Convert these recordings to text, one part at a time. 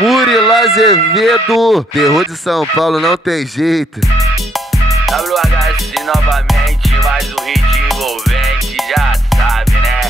Murilo Azevedo, terror de São Paulo não tem jeito. WHS novamente, mais um hit envolvente, já sabe, né?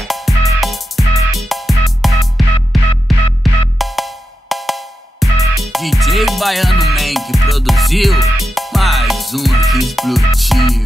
DJ Baiano Man que produziu, mais um que explodiu.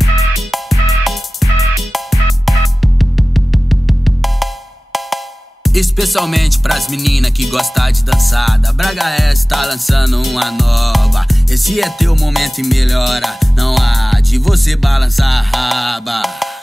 Especialmente pras meninas que gostam de dançar. Da Braga S tá lançando uma nova. Esse é teu momento e melhora. Não há de você balançar a raba.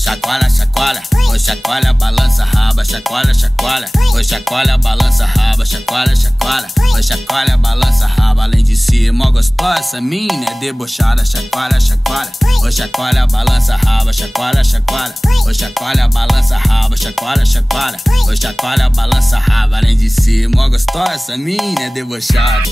Chacoalha, chacoalha, oi chacoalha, balança raba, chacoalha, chacoalha, oi chacoalha, balança raba, chacoalha, chacoalha, oi chacoalha, balança raba, além de si, mó gostosa, mina é debochada, chacoalha, chacoalha, oi chacoalha, balança raba, chacoalha, chacoalha, oi chacoalha, balança raba, chacoalha, chacoalha, oi chacoalha, balança raba, além de si, mó gostosa, mina é debochada.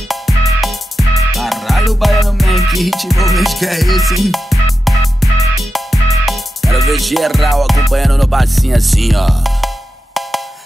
Caralho, baiano man, que ritmo que é esse, hein? Quero ver geral acompanhando no bacinho assim, ó.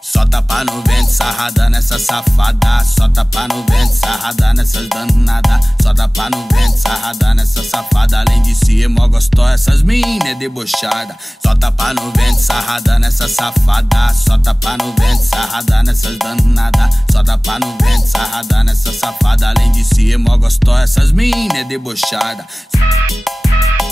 Só tapa no vento, sarrada nessa safada. Só tapa no vento, sarrada nessas danadas. Só tapa no vento, sarrada nessa safada. Além de si, mó gostosa, essas minas é debochada. Só tapa no vento, sarrada nessa safada. Só tapa no vento, sarrada nessas danadas. Só tapa no vento, sarrada nessa safada. Além de si, mó gostosa, essas minas é debochada.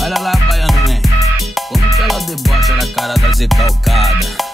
Olha lá, baiano, man. Na cara da Zecalcada?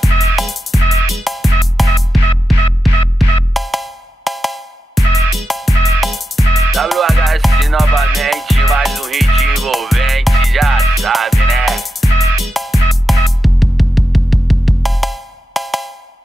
WHS novamente, mais um hit envolvente, já sabe, né?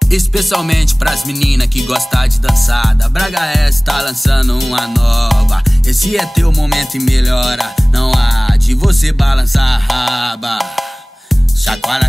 Especialmente pras meninas que gostam de dançar. Da Braga S tá lançando uma nova. Esse é teu momento e melhora. Não há de você balançar a raba. Chacoalha,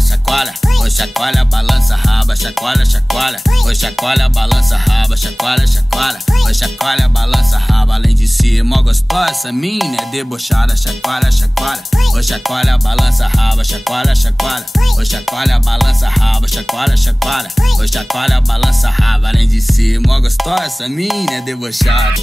chacoalha, balança raba, chacoalha, chacoalha, oi chacoalha, balança raba, chacoalha, chacoalha, oi chacoalha, balança raba, além de si, mó gostosa, mina é debochada, chacoalha, chacoalha, oi chacoalha, balança raba, chacoalha, chacoalha, oi chacoalha, balança raba, chacoalha, chacoalha, oi chacoalha, balança raba, além de si, mó gostosa, mina é debochada.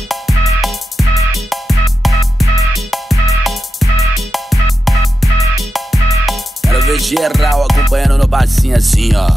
Ver geral acompanhando no bacinho assim, ó.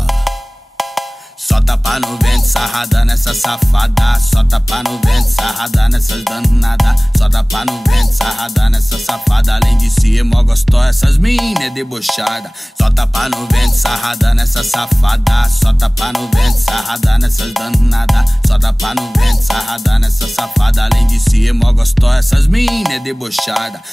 Só tapa no vento, sarrada nessa safada. Só tapa no vento, sarrada nessas danadas. Só tapa no vento, sarrada nessa safada. Além de si, mó gostosa, essas minas é debochada. Só tapa no vento, sarrada nessa safada. Só tapa no vento, sarrada nessas danadas. Só tapa no vento, sarrada nessa safada. Além de si, mó gostosa, essas minas é debochada.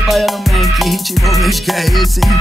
Caralho, baiano man, que ritmo que é esse, hein?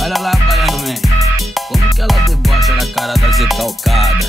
Olha lá, baiano man, como que ela debocha na cara da Zecalcada?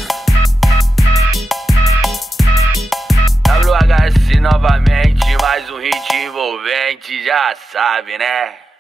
WHS novamente, mais um hit envolvente, já sabe, né?